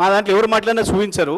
మా దాంట్లో ఎవరు మాట్లాడినా చూపించరు.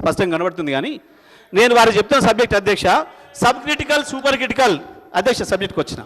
స్పష్టంగా కనబడుతుంది కానీ నేను వారు చెప్తున్న సబ్జెక్ట్ అధ్యక్ష సబ్ క్రిటికల్ సూపర్ క్రిటికల్ అధ్యక్ష సబ్జెక్ట్కి వచ్చిన.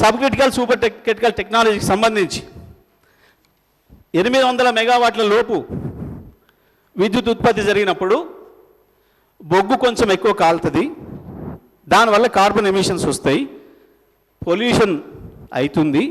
Sub critical super tech critical టెక్నాలజీకి సంబంధించి ఎనిమిది వందల మెగావాట్ల లోపు విద్యుత్ ఉత్పత్తి జరిగినప్పుడు బొగ్గు కొంచెం ఎక్కువ కాలుతుంది. దానివల్ల కార్బన్ ఎమిషన్స్ వస్తాయి. పొల్యూషన్ అవుతుంది.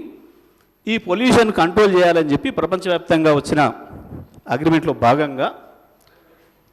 ఈ పొల్యూషన్ కంట్రోల్ చేయాలని చెప్పి ప్రపంచవ్యాప్తంగా వచ్చిన అగ్రిమెంట్లో భాగంగా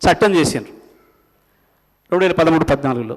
చట్టం చేసిండ్రు. రెండు వేల పదమూడు పద్నాలుగులో.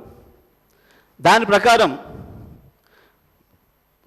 దాని ప్రకారం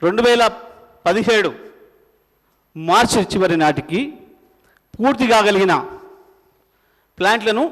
రెండు వేల పదిహేడు మార్చి చివరి నాటికి పూర్తి కాగలిగిన ప్లాంట్లను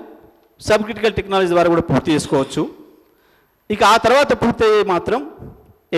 సబ్ క్రిటికల్ టెక్నాలజీ ద్వారా కూడా పూర్తి చేసుకోవచ్చు. ఇక ఆ తర్వాత పూర్తయ్యే మాత్రం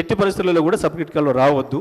ఎట్టి పరిస్థితుల్లో కూడా సబ్ క్రిటికల్లో రావద్దు.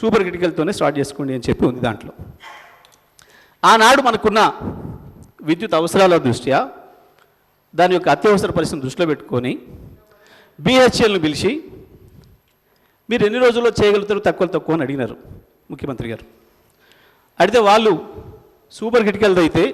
సూపర్ క్రిటికల్తోనే స్టార్ట్ చేసుకోండి అని చెప్పి ఉంది దాంట్లో. ఆనాడు మనకున్న విద్యుత్ అవసరాల దృష్ట్యా దాని యొక్క అత్యవసర పరిస్థితిని దృష్టిలో పెట్టుకొని బీహెచ్ఎల్ను పిలిచి మీరు ఎన్ని రోజుల్లో చేయగలుగుతారు తక్కువ తక్కువ అని అడిగినారు ముఖ్యమంత్రి గారు. అడిగితే వాళ్ళు సూపర్ క్రిటికల్ది అయితే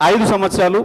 ఐదు సంవత్సరాలు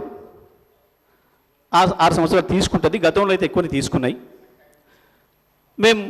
ఆరు సంవత్సరాలు తీసుకుంటుంది గతంలో అయితే ఎక్కువని తీసుకున్నాయి. మేము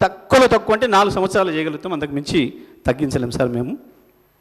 తక్కువలో తక్కువ అంటే నాలుగు సంవత్సరాలు చేయగలుగుతాం అంతకు మించి తగ్గించలేం సార్ మేము.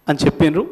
అని చెప్పిండ్రు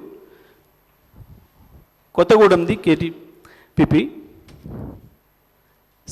కొత్తగూడెంది కేటీపీపీ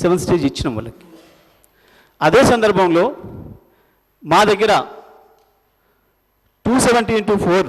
సెవెన్ స్టేజ్ ఇచ్చిన వాళ్ళకి. అదే సందర్భంలో మా దగ్గర two seventy into four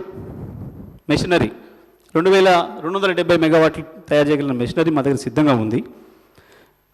machinery రెండు వేల రెండు వందల డెబ్బై మెగావాట్లు తయారు చేయగలిగిన మెషినరీ మా దగ్గర సిద్ధంగా ఉంది.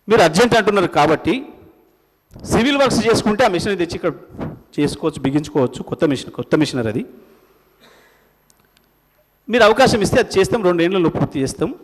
మీరు అర్జెంట్ అంటున్నారు కాబట్టి సివిల్ వర్క్స్ చేసుకుంటే ఆ మెషినరీ తెచ్చి ఇక్కడ చేసుకోవచ్చు బిగించుకోవచ్చు కొత్త మిషన్ కొత్త మిషనరీ అది. మీరు అవకాశం ఇస్తే అది చేస్తాం రెండేళ్ళలో పూర్తి చేస్తాం.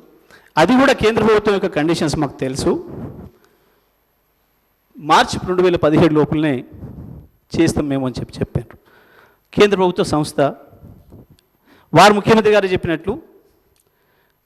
అది కూడా కేంద్ర ప్రభుత్వం యొక్క కండిషన్స్ మాకు తెలుసు. మార్చి రెండు వేల పదిహేడు లోపలనే చేస్తాం మేము అని చెప్పి చెప్పారు. కేంద్ర ప్రభుత్వ సంస్థ వారు ముఖ్యమంత్రి గారు చెప్పినట్లు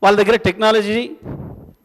వాళ్ళ దగ్గర టెక్నాలజీ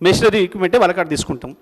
మెషినరీ ఎక్విప్మెంటే వాళ్ళ కాడ తీసుకుంటాం.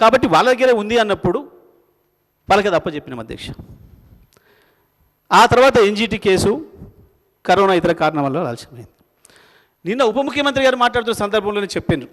కాబట్టి వాళ్ళ దగ్గరే ఉంది అన్నప్పుడు వాళ్ళకి అది అప్పచెప్పినాం అధ్యక్ష. ఆ తర్వాత ఎన్జీటీ కేసు కరోనా ఇతర కారణాల వల్ల ఆలస్యమైంది. నిన్న ఉప ముఖ్యమంత్రి గారు మాట్లాడుతున్న సందర్భంలోనే చెప్పాను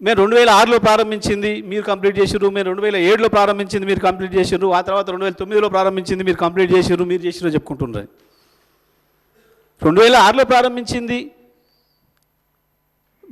మేము రెండు వేల ఆరులో ప్రారంభించింది మీరు కంప్లీట్ చేసిర్రు. మేము రెండు వేల ఏడులో ప్రారంభించింది మీరు కంప్లీట్ చేసిర్రు. ఆ తర్వాత రెండు వేల తొమ్మిదిలో ప్రారంభించింది మీరు కంప్లీట్ చేసిర్రు మీరు చేసిర్రు చెప్పుకుంటున్నారు రెండు వేల ఆరులో ప్రారంభించింది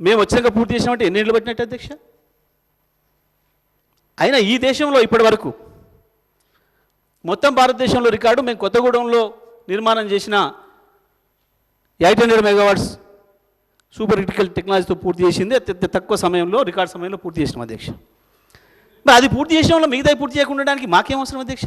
మేము వచ్చినాక పూర్తి చేసినామంటే ఎన్ని ఏళ్ళు పట్టినట్టు అధ్యక్ష? అయినా ఈ దేశంలో ఇప్పటి వరకు మొత్తం భారతదేశంలో రికార్డు మేము కొత్తగూడెంలో నిర్మాణం చేసిన eight hundred megawatts super critical టెక్నాలజీతో పూర్తి చేసింది. అత్యంత తక్కువ సమయంలో రికార్డ్ సమయంలో పూర్తి చేసిన అధ్యక్ష. మరి అది పూర్తి చేసిన మిగతా పూర్తి చేయకుండా ఉండడానికి మాకేం అవసరం అధ్యక్ష?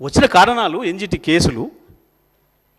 వచ్చిన కారణాలు ఎన్జిటి కేసులు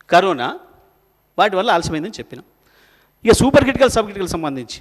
కరోనా వాటి వల్ల ఆలస్యమైందని చెప్పిన. ఇక సూపర్ క్రిటికల్ సబ్ క్రిటికల్ సంబంధించి.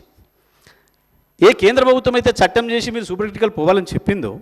ఏ కేంద్ర ప్రభుత్వం అయితే చట్టం చేసి మీరు సూపర్ క్రిటికల్ పోవాలని చెప్పిందో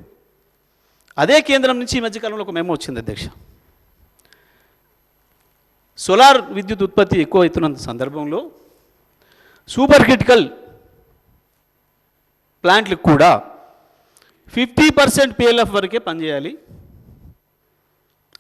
అదే కేంద్రం నుంచి ఈ మధ్యకాలంలో ఒక మెమో వచ్చింది అధ్యక్ష. సోలార్ విద్యుత్ ఉత్పత్తి ఎక్కువ అవుతున్న సందర్భంలో సూపర్ క్రిటికల్ ప్లాంట్లకు కూడా ఫిఫ్టీ పర్సెంట్ పిఎల్ఎఫ్ వరకే పనిచేయాలి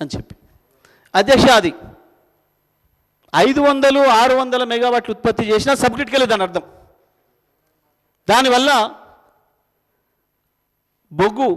అని చెప్పి. అధ్యక్ష అది ఐదు వందలు ఆరు వందల మెగావాట్లు ఉత్పత్తి చేసినా సబ్ క్రిటికల్ దాని అర్థం. దానివల్ల బొగ్గు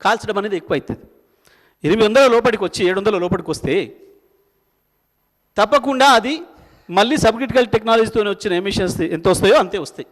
కాల్చడం అనేది ఎక్కువ అవుతుంది ఎనిమిది వందల లోపలికి వచ్చి ఏడు వందల లోపలికి వస్తే తప్పకుండా అది మళ్ళీ సబ్క్రిటికల్ టెక్నాలజీతో వచ్చిన ఎమిషన్స్ ఎంత వస్తాయో అంతే వస్తాయి.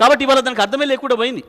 కాబట్టి ఇవాళ దానికి అర్థమే లేకుండా పోయింది.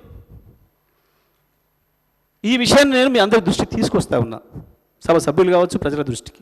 ఈ విషయాన్ని నేను మీ అందరి దృష్టికి తీసుకొస్తా ఉన్నా. సభ సభ్యులు కావచ్చు ప్రజల దృష్టికి.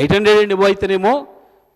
ఎయిట్ హండ్రెడ్ అండ్ అయితేనేమో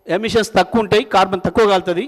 ఎమిషన్స్ తక్కువ ఉంటాయి కార్బన్ తక్కువ కాలుతుంది.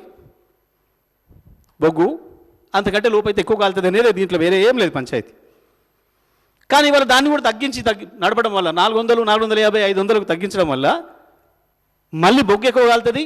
బొగ్గు అంతకంటే లోపైతే ఎక్కువ కాలుతుంది అనేది దీంట్లో వేరే ఏం లేదు పంచాయతీ. కానీ ఇవాళ దాన్ని కూడా తగ్గించి తగ్గి నడపడం వల్ల నాలుగు వందలు నాలుగు వందల యాభై ఐదు వందలకు తగ్గించడం వల్ల మళ్ళీ బొగ్గు ఎక్కువ కాలుతుంది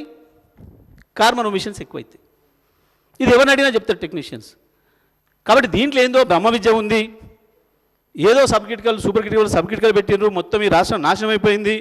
కార్బన్ మిషన్స్ ఎక్కువ అవుతాయి ఇది ఎవరిని అడిగినా చెప్తారు టెక్నీషియన్స్. కాబట్టి దీంట్లో ఏందో బ్రహ్మ విద్య ఉంది. ఏదో sub critical super critical sub critical పెట్టిండ్రు మొత్తం ఈ రాష్ట్రం నాశనం అయిపోయింది.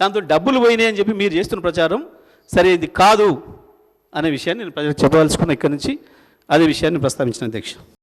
దాంతో డబ్బులు పోయినాయి అని చెప్పి మీరు చేస్తున్న ప్రచారం సరే ఇది కాదు అనే విషయాన్ని నేను ప్రజలకు చెప్పదలుచుకున్న ఇక్కడి నుంచి. అదే విషయాన్ని ప్రస్తావించిన అధ్యక్ష